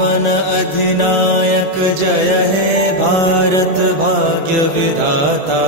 मन अधिनायक जय हे भारत भाग्य विधाता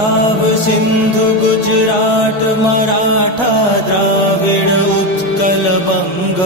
पञ्जाब सिन्धु गुजराट मराठा द्राविड उत्कल बङ्ग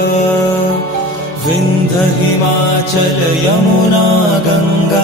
विन्ध हिमाचल यमुना गङ्गा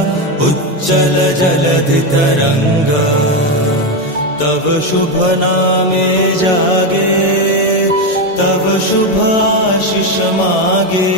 उच्चल जलधि तरङ्ग तव शुभ नामे जागे तव शुभाशिष मागे।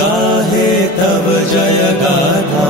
गाहे तव जय गाथा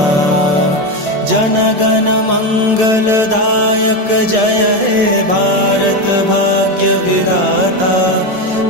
जय हे भारत भाग्य विधाता।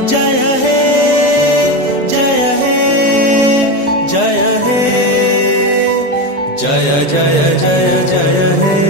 जय हे जय हे जय हे, जय जय जय जय हे।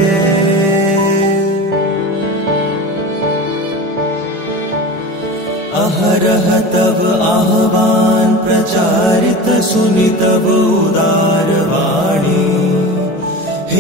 अहरह तव आह्वान् प्रचारित सुनितव उदारवाणी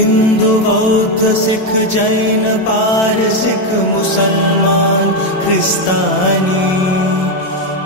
हिन्दु बौद्ध, सिख, जैन पारसिख मुसलमान, ख्रिस्तानी,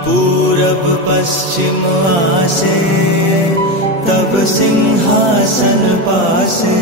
पूरब, पश्चिम, आसे, तब सिंहासन पासे,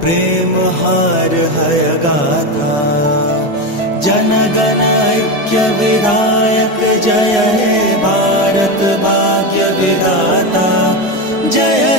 प्रेम हार हय गाथा, जनगण ऐक्य विधायक, जय हे भारत भाग्य विधाता, जय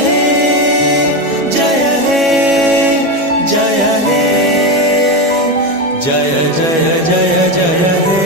जय जय जय जय हे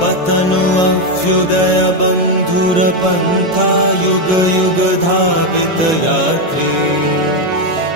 पतनु अभ्युदय बन्धुर पन्था युग युग धावित यात्री।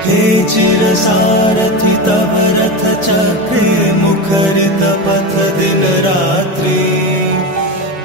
हे चिर सारथि तव रथ चक्रे मुखरित पथ दिन रात्रि।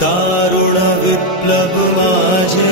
दारुण विप्लव माजे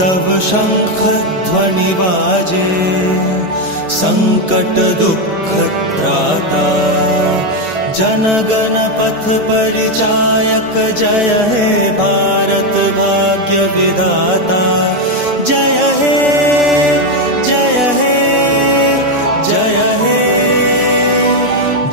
तव शङ्ख ध्वनि बाजे सङ्कट दुःख त्राता। जनगण पथ परिचायक जय हे भारत भाग्य विदाता जय हे जय हे जय हे।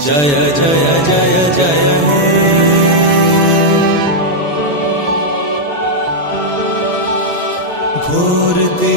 जय जय जय जय।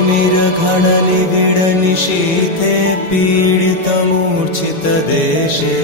हे घोरतिमिर्घण निबिड निशीथे पीडितमूर्छित देशे।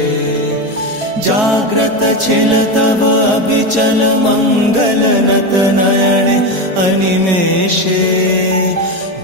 जाग्रत छिल तव अविचल मङ्गल नत नयने अनिमेषे।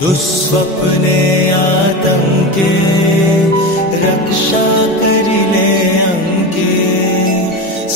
दुःस्वप्ने आतङ्के रक्षा करिले अङ्के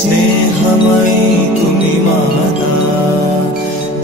स्नेहमयी तुमि माता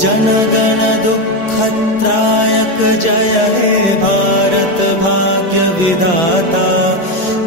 जनगण जय हे भारत भाग्य विधाता।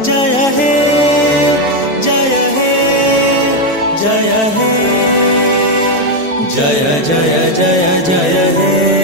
जय हे जय हे जय हे। जय जय जय जय हे।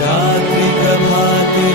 रात्रि प्रभाति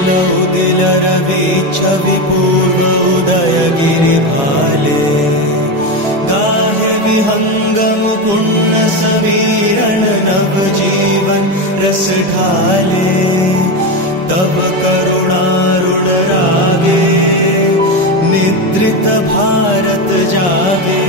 भारत जागे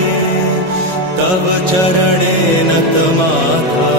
तव चरणे नत माथा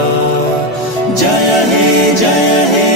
जय हे जय हे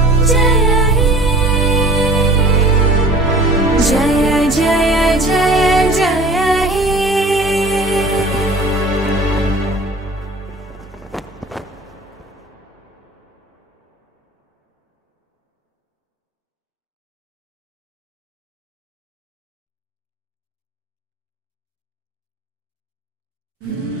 Mm-hmm.